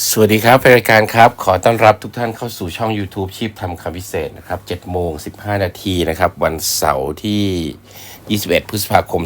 สวัสดีครับรายการครับ ขอต้อนรับทุกท่านเข้าสู่ช่อง YouTube ชีพทำคำพิเศษนะครับ7โมง15 นาทีนะครับ วันเสาร์ที่ 21 พฤษภาคม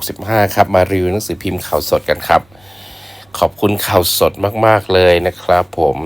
2565 ครับ มารีวิวหนังสือพิมพ์ข่าวสดกันครับ ขอบคุณข่าวสดมาก ๆ เลยนะครับผม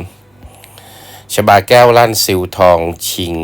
ชบาแก้วลั่นซิวทองชิง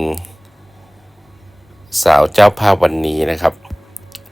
สาวเจ้าภาพวันนี้นะครับ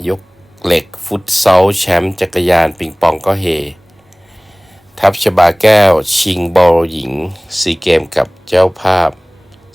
ยกเหล็กฟุตซอลแชมป์จักรยานปิงปองก็เฮ ทัพชบาแก้ว ชิงบอลหญิงซีเกมกับเจ้าภาพ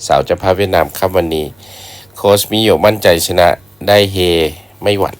สาวเจ้าภาพเวียดนามครับวันนี้ โค้ชมิโยมั่นใจชนะได้เฮไม่หวั่น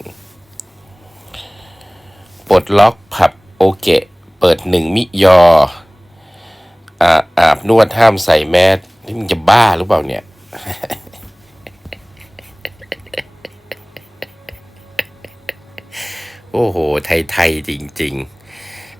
ปลดล็อกผับโอเกะ เปิดหนึ่งมิยออาอาบนวดห้ามใส่แมสนี่มึงจะบ้าหรือเปล่าเนี่ย โอ้โห ไทย ๆ จริง ๆ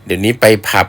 เดี๋ยวนี้ไปผับ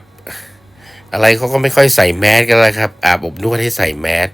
อะไรเขาก็ไม่ค่อยใส่แมสกันแล้วครับ อาบอบนวดให้ใส่แมส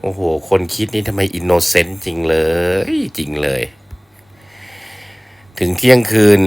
โอ้โห คนคิดนี่ทำไมอินโนเซนต์จริงเลย จริงเลย ถึงเที่ยงคืน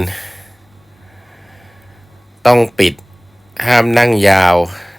ต้องปิดห้ามนั่งยาว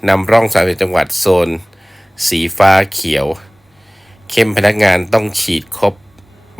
นำร่องสามจังหวัดโซน สีฟ้าเขียว เข้มพนักงานต้องฉีดครบ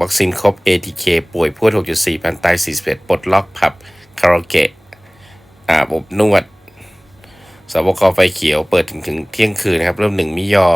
วัคซีนครบ ATK ป่วยพูด 6.4พันตาย41ปลดล็อกผับ คาราโอเกะ อาบอบนวดสบคไฟเขียวเปิดถึงถึงเที่ยงคืนนะครับ เริ่มหนึ่งมิยอ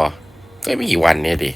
ก็ไม่กี่วันเนี่ยดิ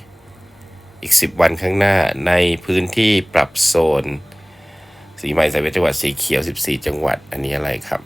อีก10วันข้างหน้าในพื้นที่ปรับโซน สีใหม่ใส่เป็นจังหวัดสีเขียว14จังหวัด อันนี้อะไรครับ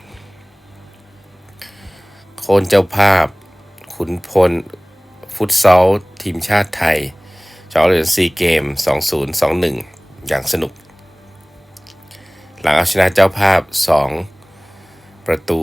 โคนเจ้าภาพ ขุนพล ฟุตซอล ทีมชาติไทยชอเหรียญซีเกม 2021 อย่างสนุก หลังเอาชนะเจ้าภาพ 2 ประตู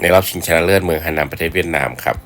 ในรอบชิงชนะเลิศเมืองฮานามประเทศเวียดนามครับ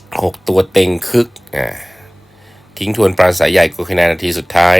6 ตัวเต็งคึกอ่าทิ้งทวนปราศัยใหญ่กุคะแนนนาทีสุดท้าย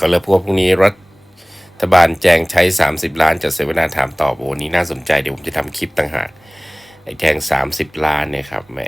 ก็เลยพวกพรุ่งนี้รัฐบาลแจงใช้ 30 ล้านจัดเสวนาถามตอบโอ้วันนี้น่าสนใจเดี๋ยวผมจะทำคลิปต่างหากไอ้แทง30 ล้านเนี่ยครับแหม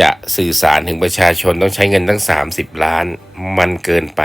จะสื่อสารถึงประชาชนต้องใช้เงินตั้ง 30 ล้านมันเกินไป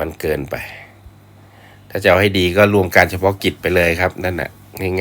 มันเกินไป ถ้าจะเอาให้ดีก็รวมการเฉพาะกิจไปเลยครับ นั่นน่ะ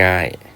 ง่ายๆ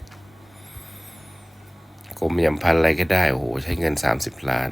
กรมยำพันอะไรก็ได้ โอ้โห ใช้เงิน 30 ล้าน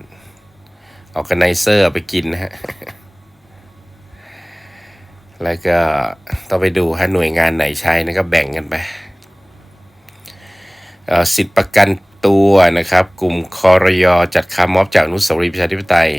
เอากันไนเซอร์ไปกินนะฮะ แล้วก็ต้องไปดูฮะหน่วยงานไหนใช้นะก็แบ่งกันไปอ่อสิทธิประกันตัวนะครับ กลุ่มคอรยอจัดคาร์ม็อบจากนุสาวรีย์ประชาธิปไตย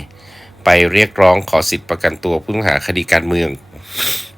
ไปเรียกร้องขอสิทธิประกันตัวผู้ต้องหาคดีการเมือง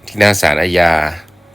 ที่หน้าศาลอาญา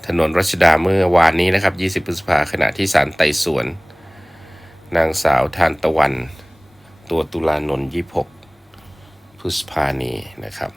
ถนนรัชดาเมื่อวานนี้นะครับ 20 พฤษภาขณะที่ศาลไต่สวน นางสาวทานตะวัน ตัวตุลานนท์26 พฤษภานี้นะครับ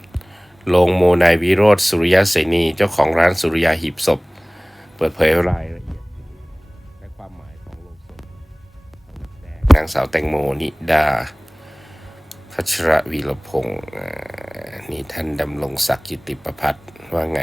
ลงโมนายวิโรธสุริยะเสนีเจ้าของร้านสุริยาหีบศพ เปิดเผยรายละเอียดและความหมายของโลงศพนางสาวแตงโมนิดา พัชรวีรพงศ์นี่ท่านดำรงศักดิ์กิติประพัฒน์ว่าไง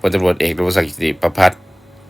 พลตำรวจเอกดำรงศักดิ์กิติประพัฒน์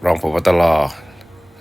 รองพบตร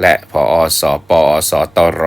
และผอสปอสตร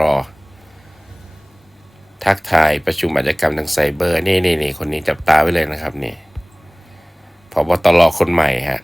ทักทายประชุมอาชญากรรมทางไซเบอร์นี่นี่นี่คนนี้จับตาไว้เลยนะครับนี่พบตรคนใหม่ฮะ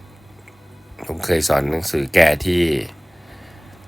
ผมเคยสอนหนังสือแก่ที่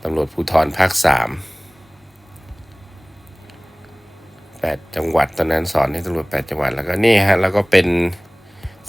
ตำรวจภูธรภาคสาม แปดจังหวัดตอนนั้นสอนให้ตำรวจแปดจังหวัดแล้วก็นี่ฮะแล้วก็เป็น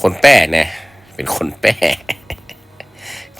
คนแป้เนี่ยเป็นคนแป้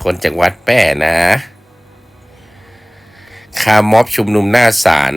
คนจังหวัดแป้นะคาม็อบชุมนุมหน้าศาล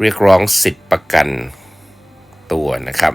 เรียกร้องสิทธิประกันตัวนะครับ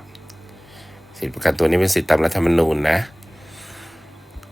สิทธิประกันตัวนี้เป็นสิทธิตามรัฐธรรมนูญนะ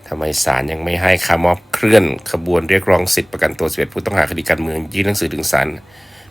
ทำไมศาลยังไม่ให้คาร์มอบเคลื่อนขบวนเรียกร้องสิทธิประกันตัว11ผู้ต้องหาคดีการเมือง ยื่นหนังสือถึงศาล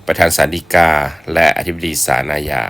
ประธานศาลฎีกา และอธิบดีศาลอาญา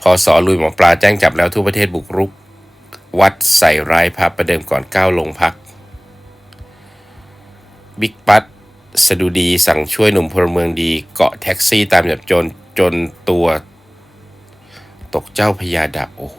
พอสอลุยหมอปลาแจ้งจับแล้วทั่วประเทศบุกรุก วัดใส่ร้ายพระประเดิมก่อนก้าวลงพัก บิ๊กปัตสะดุดีสั่งช่วยหนุ่มพลเมืองดีเกาะแท็กซี่ตามจับโจรจนตัว ตกเจ้าพญาดับ โอ้โห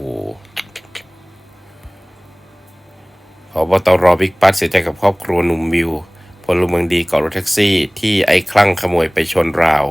พบตรบิ๊กปัตเสียใจกับครอบครัวหนุ่มวิว พลเมืองดีเกาะรถแท็กซี่ที่ไอ้คลั่งขโมยไปชนราว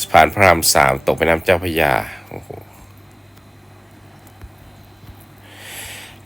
สะพานพระรามสามตกไปน้ำเจ้าพญาโอ้โห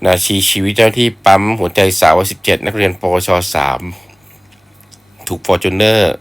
นาชีชีวิตเจ้าที่ปั๊มหัวใจสาววัย17นักเรียนปวช3ถูกฟอร์จูเนอร์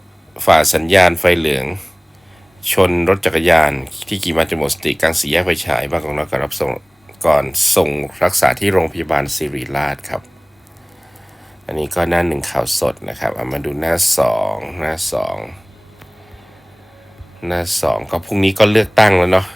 ฝ่าสัญญาณไฟเหลือง ชนรถจักรยานที่ขี่มาจนหมดสติกลางสี่แยกไฟฉายบางกอกน้อยก่อนรับส่งก่อนส่งรักษาที่โรงพยาบาลศิริราชครับ อันนี้ก็หน้าหนึ่งข่าวสดนะครับเอามาดูหน้าสองหน้าสองหน้าสองก็พรุ่งนี้ก็เลือกตั้งแล้วเนาะ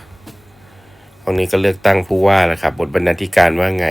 พรุ่งนี้ก็เลือกตั้งผู้ว่าแล้วครับบทบรรณาธิการว่าไง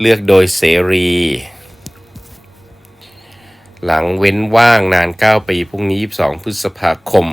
เลือกโดยเสรี หลังเว้นว่างนาน 9 ปีพรุ่งนี้ 22 พฤษภาคม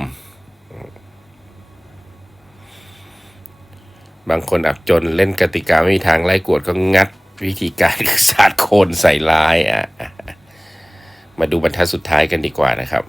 บางคนอับจนเล่นกติกาไม่มีทางไล่กวดก็งัด วิธีการคือสาดโคนใส่ร้ายอะ มาดูบรรทัดสุดท้ายกันดีกว่านะครับ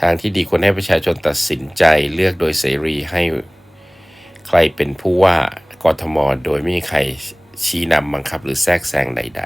ทางที่ดีควรให้ประชาชนตัดสินใจเลือกโดยเสรีให้ใครเป็นผู้ว่ากทมโดยไม่มีใครชี้นำบังคับหรือแทรกแซงใด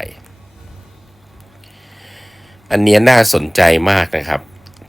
ๆ อันเนี้ยน่าสนใจมากนะครับ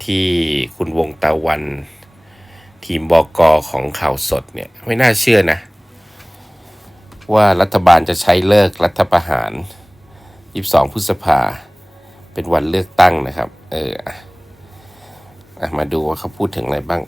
ที่คุณวงตะวัน ทีมบอกของข่าวสดเนี่ย ไม่น่าเชื่อนะ ว่ารัฐบาลจะใช้เลิกรัฐประหาร 22 พฤษภา เป็นวันเลือกตั้งนะครับ เออมาดูว่าเขาพูดถึงอะไรบ้าง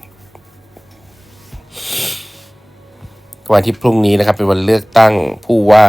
วันที่พรุ่งนี้นะครับ เป็นวันเลือกตั้งผู้ว่า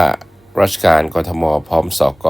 ราชการกรทม พร้อมสก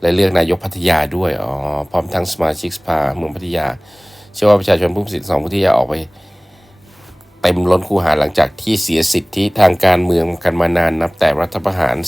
และเลือกนายกพัทยาด้วยอ๋อพร้อมทั้งสมาชิกสภาเมืองพัทยา เชื่อว่าประชาชนผู้มีสิทธิ์สองพัทยาออกไป เต็มล้นคูหาหลังจากที่เสียสิทธิทางการเมืองกันมานานนับแต่รัฐประหาร 2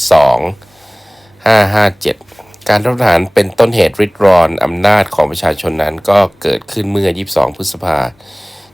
557 การรัฐประหารเป็นต้นเหตุริดรอนอำนาจของประชาชนนั้นก็เกิดขึ้นเมื่อ 22 พฤษภา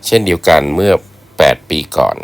เช่นเดียวกันเมื่อ 8 ปีก่อน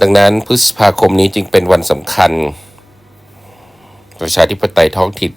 ดังนั้นพฤษภาคมนี้จึงเป็นวันสำคัญ ประชาธิปไตยท้องถิ่น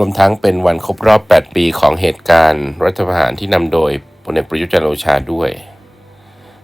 รวมทั้งเป็นวันครบรอบ 8 ปีของเหตุการณ์ รัฐประหารที่นำโดยพลเอกประยุทธ์จันทร์โอชาด้วย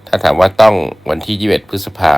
ถ้าถามว่าต้องวันที่ 21 พฤษภา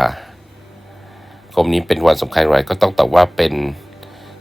คมนี้เป็นวันสำคัญอะไรก็ต้องตอบว่าเป็น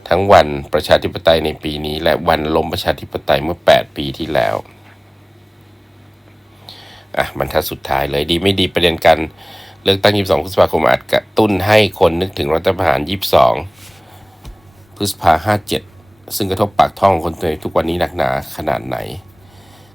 ทั้งวันประชาธิปไตยในปีนี้ และวันล้มประชาธิปไตยเมื่อ 8 ปีที่แล้ว อะบรรทัดสุดท้ายเลยดีไม่ดีประเด็นการเลือกตั้ง 22 พฤษภาคมอาจกระตุ้นให้คนนึกถึงรัฐประหาร 22 พฤษภา 57 ซึ่งกระทบปากท้องของคนไทยทุกวันนี้หนักหนาขนาดไหน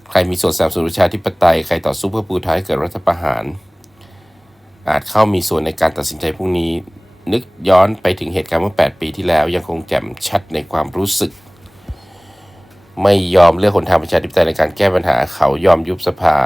ใครมีส่วนสนับสนุนประชาธิปไตย ใครต่อสู้เพื่อปูท้างให้เกิดรัฐประหาร อาจเข้ามีส่วนในการตัดสินใจพรุ่งนี้ นึกย้อนไปถึงเหตุการณ์เมื่อ 8 ปีที่แล้ว ยังคงแจ่มชัดในความรู้สึก ไม่ยอมเลือกคนทางประชาธิปไตยในการแก้ปัญหาเขายอมยุบสภา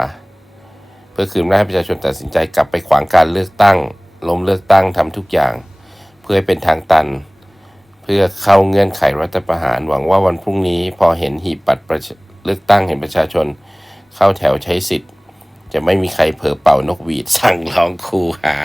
เพื่อคืนอำนาจให้ประชาชนตัดสินใจกลับไปขวางการเลือกตั้งล้มเลือกตั้งทำทุกอย่าง เพื่อให้เป็นทางตัน เพื่อเข้าเงื่อนไขรัฐประหารหวังว่าวันพรุ่งนี้พอเห็นหีบบัตรเลือกตั้งเห็นประชาชน เข้าแถวใช้สิทธิ์ จะไม่มีใครเผลอเป่านกหวีดสั่งร้องครูหา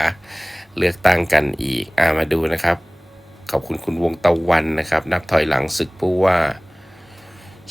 เลือกตั้งกันอีกอามาดูนะครับ ขอบคุณคุณวงตะวันนะครับ นับถอยหลังศึกผู้ว่า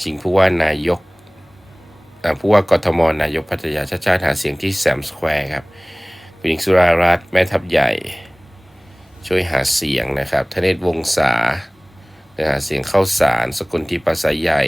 ชิงผู้ว่านายกผู้ว่ากทมนายกพัทยาชาติชาติหาเสียงที่แซมสแควร์ครับคุณหญิงสุรารัตน์แม่ทัพใหญ่ ช่วยหาเสียงนะครับธเนศวงศาหาเสียงเข้าสาร สกุลทีปราศัยใหญ่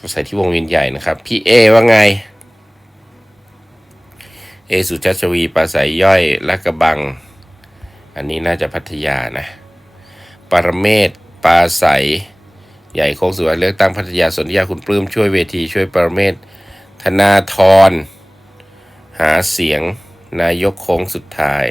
ปราศัยที่วงเวียนใหญ่นะครับ พี่เอว่าไง เอสุชัชวีปราศัยย่อยละกระบัง อันนี้น่าจะพัทยานะปรเมศปาศัยใหญ่โค้งสุวรรณเลือกตั้งพัทยาสนธิยาคุณปลื้มช่วยเวทีช่วยปรเมศธนาธรหาเสียงนายกโค้งสุดท้าย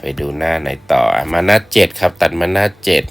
ไปดูหน้าไหนต่อมาหน้าเจ็ดครับ ตัดมาหน้าเจ็ด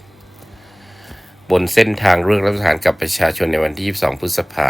บนเส้นทางเรื่องรัฐประหารกับประชาชนในวันที่ 22 พฤษภา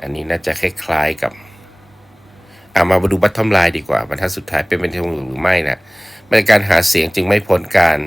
อันนี้น่าจะคล้ายๆกับอะมาดูบัตทอมไลน์ดีกว่าบรรทัดสุดท้ายเป็นเป็นทงหรือไม่นะมาตรการหาเสียงจึงไม่พ้นการ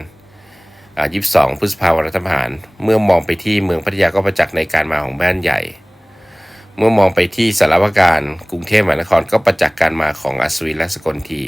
อ่า22 พฤษภาวันรัฐประหาร เมื่อมองไปที่เมืองพัทยาก็ประจักษ์ในการมาของบ้านใหญ่ เมื่อมองไปที่สารวการกรุงเทพมหานครก็ประจักษ์การมาของอัศวินและสกลที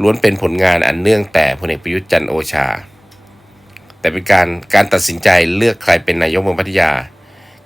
ล้วนเป็นผลงานอันเนื่องแต่พลเอกประยุทธ์จันโอชา แต่เป็นการการตัดสินใจเลือกใครเป็นนายกเมืองพัทยา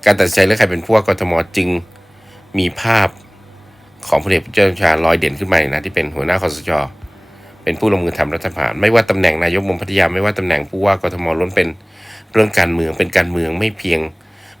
การตัดสินใจเลือกใครเป็นผู้ว่ากทมจึงมีภาพของพลเอกประยุทธ์จันโอชาลอยเด่นขึ้นมานะที่เป็นหัวหน้าคอสชเป็นผู้ลงมือทำรัฐประหารไม่ว่าตำแหน่งนายกเมืองพัทยาไม่ว่าตำแหน่งผู้ว่ากทมล้วนเป็นเรื่องการเมืองเป็นการเมืองไม่เพียง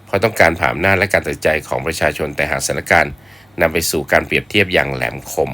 เพราะต้องการผ่าอำนาและการตัดสินใจของประชาชนแต่หากสถานการณ์นำไปสู่การเปรียบเทียบอย่างแหลมคม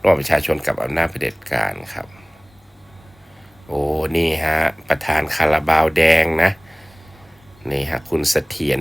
ระหว่างประชาชนกับอำนาจเผด็จการครับ โอ้นี่ฮะ ประธานคาราบาวแดงนะ นี่ฮะ คุณเสถียร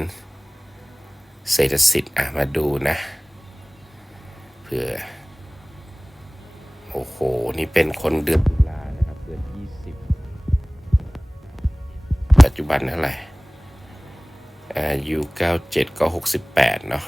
เศรษฐสิทธิ์อะมาดูนะ เพื่อ โอ้โห นี่เป็นคนเดือนตุลานะครับ เดือนยี่สิบปัจจุบันเท่าไหร่อายุเก้าเจ็ดก็หกสิบแปดเนาะ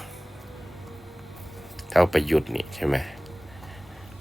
เท่าประยุทธ์นี่ใช่ไหม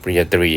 ปริญญาตรี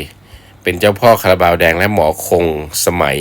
เป็นเจ้าพ่อคาราบาวแดงและหมอคงสมัย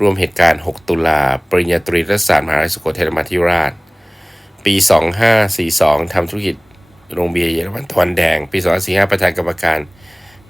ร่วมเหตุการณ์ 6 ตุลา ปริญญาตรีรัฐศาสตร์มหาวิทยาลัยสุโขทัยธรรมาธิราช ปี 2542ทำธุรกิจโรงเบียร์เยอรมันตะวันแดง ปี 2545 ประธานกรรมการ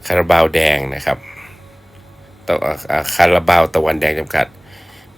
คาราบาวแดงนะครับตะอ่าคาราบาวตะวันแดงจำกัด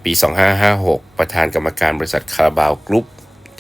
ปี 2556 ประธานกรรมการบริษัทคาราบาวกรุ๊ป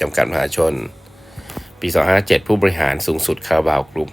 จำกัดมหาชน ปี 2557ผู้บริหารสูงสุดคาราบาวกรุ๊ป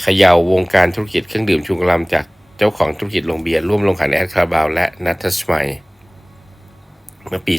เขย่าวงการธุรกิจเครื่องดื่มชูกำลังจากเจ้าของธุรกิจโรงเบียร์ร่วมลงขันแอดคาราบาวและนัทชมัย เมื่อปี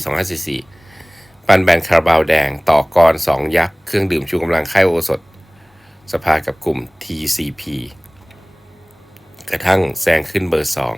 2544 ปันแบรนด์คาราบาวแดงต่อกรสองยักษ์เครื่องดื่มชูกำลังค่ายโอสถ สภากับกลุ่ม TCP กระทั่งแซงขึ้นเบอร์สอง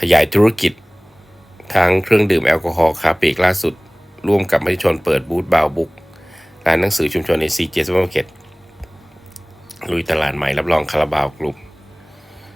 ขยายธุรกิจ ทั้งเครื่องดื่มแอลกอฮอล์คาเปกล่าสุด ร่วมกับมติชนเปิดบูธบาวบุกร้านหนังสือชุมชนในซีเจสมาร์เก็ต ลุยตลาดใหม่รับรองคาราบาวกลุ่ม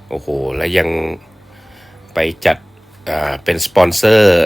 โอ้โห แล้วยังไปจัดเป็นสปอนเซอร์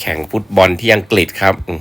แข่งฟุตบอลที่อังกฤษครับอื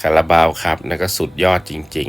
คาราบาวครับนั่นก็สุดยอดจริง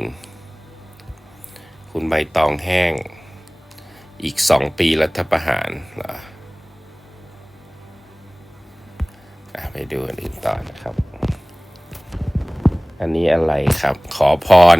ๆ คุณใบตองแห้ง อีกสองปีรัฐประหารเหรอไปดูอันอื่นต่อนะครับ อันนี้อะไรครับ ขอพร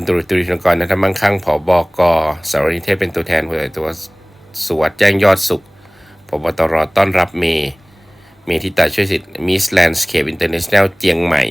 ลตรวจตรีธนกรนัทมั่งคั่งผอบกสารนิเทศเป็นตัวแทนเผยตัวสวัสดแจ้งยอดสุขพบตรต้อนรับเมย์เมทิตาช่วยสิทธิ์มิสแลนด์สเคปอินเตอร์เนชั่นแนลเจียงใหม่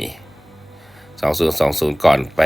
2020 ก่อนไป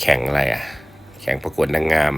แข่งอะไรอะ แข่งประกวดนางงาม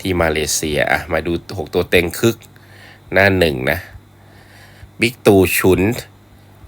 ที่มาเลเซียอะ มาดู 6 ตัวเต็งคึกหน้าหนึ่งนะ บิ๊กตู่ฉุน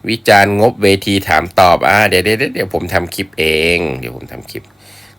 วิจารณ์งบเวทีถามตอบ อ่าเดี๋ยวเดี๋ยวเดี๋ยวผมทำคลิปเอง เดี๋ยวผมทำคลิป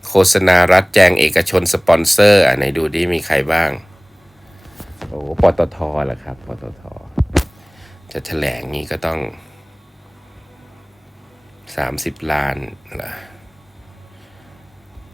โฆษณารัฐแจงเอกชนสปอนเซอร์อะไหนดูดิมีใครบ้าง โอ้ปตทแหละครับปตทจะแถลงนี้ก็ต้องสามสิบล้านเหรอ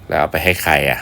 แล้วเอาไปให้ใครอะ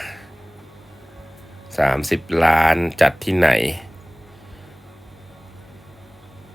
สามสิบล้านจัดที่ไหน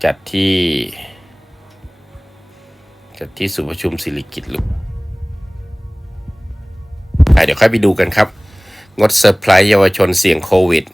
จัดที่ จัดที่ศูนย์ประชุมสิริกิติ์หรืออะ เดี๋ยวค่อยไปดูกันครับ งดเซอร์ไพรส์เยาวชนเสี่ยงโควิด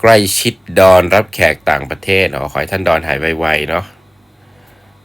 ใกล้ชิดดอนรับแขกต่างประเทศอ๋อขอให้ท่านดอนหายไวๆเนาะ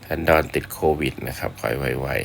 ท่านดอนติดโควิดนะครับขอให้ไวๆ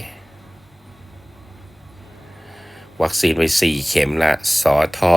วัคซีนไปสี่เข็มละสอทอ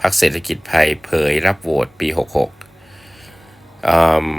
พักเศรษฐกิจไทยเผยรับโหวตปี 66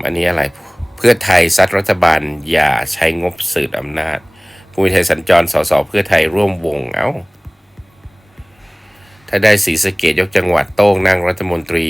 อันนี้อะไรเพื่อไทยซัดรัฐบาลอย่าใช้งบสืบอำนาจ ภูมิไทยสัญจรสสเพื่อไทยร่วมวงเอ้า ถ้าได้สีสะเกตยกจังหวัดโต้งนั่งรัฐมนตรี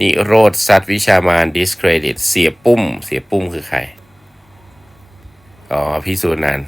นิโรธซัดวิชามานดิสเครดิต เสียปุ้ม เสียปุ้มคือใคร อ๋อ พี่สุนัน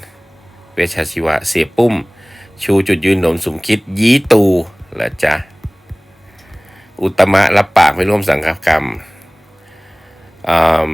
เวชชาชีวะ เสียปุ้ม ชูจุดยืนหนมสุมคิด ยีตูเหรอจ๊ะ อุตมะรับปากไม่ร่วมสังฆกรรมอืม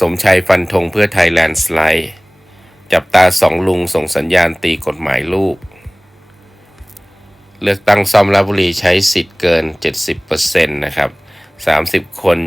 สมชัยฟันธงเพื่อไทยแลนด์สไลด์จับตาสองลุงส่งสัญญาณตีกฎหมายลูก เลือกตั้งซ่อมราบุรีใช้สิทธิ์เกิน 70%นะครับ 30 คน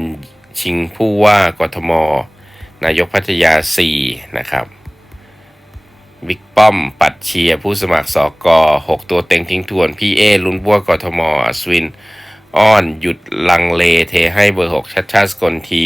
ชิงผู้ว่ากทม นายกพัทยา 4 นะครับบิ๊กป้อม ปัดเชียร์ผู้สมัครสอกอ6ตัวเต็งทิ้งทวน พี่เอลุ้นบัวกทม อัศวิน อ้อน หยุดลังเลเทให้เบอร์ 6 ชัดชาติสกลที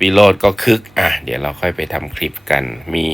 วิโรดก็คึก อะ เดี๋ยวเราค่อยไปทำคลิปกัน มี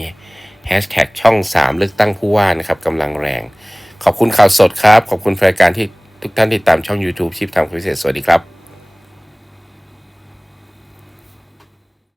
แฮชแท็กช่อง 3 เลือกตั้งผู้ว่านะครับกำลังแรง ขอบคุณข่าวสดครับ ขอบคุณรายการที่ทุกท่านที่ตามช่อง YouTube ชิปทำคลิปพิเศษสวัสดีครับ